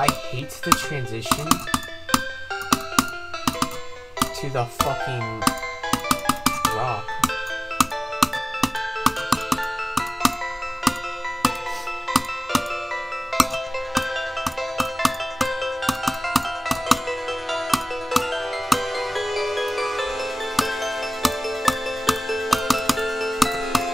I hate the transition to the fucking rock.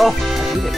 Oh, I did it.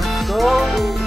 Let's go.